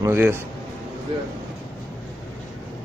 Unos 10. Ya.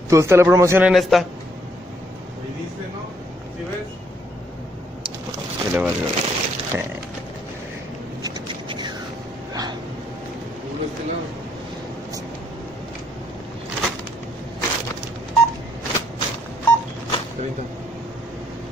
¿Tú está la promoción en esta? Ahí dice, ¿no? ¿Sí ves? Que le valió. Este lado.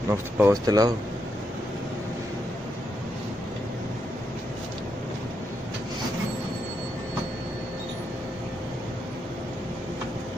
No, pues te pago este lado.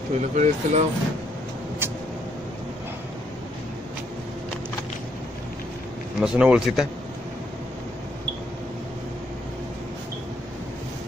Feria de este lado. ¿No es una bolsita?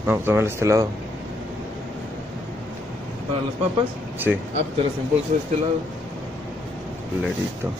No, de este lado. ¿Para las papas? Sí, Ah, pues te las embolso de este lado. culerito.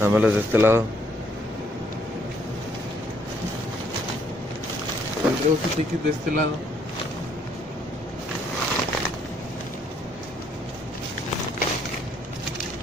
Dámelas de este lado. Te entrego tu ticket de este lado.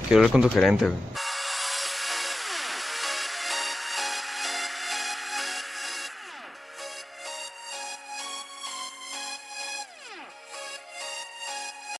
Quiero hablar con tu gerente, güey.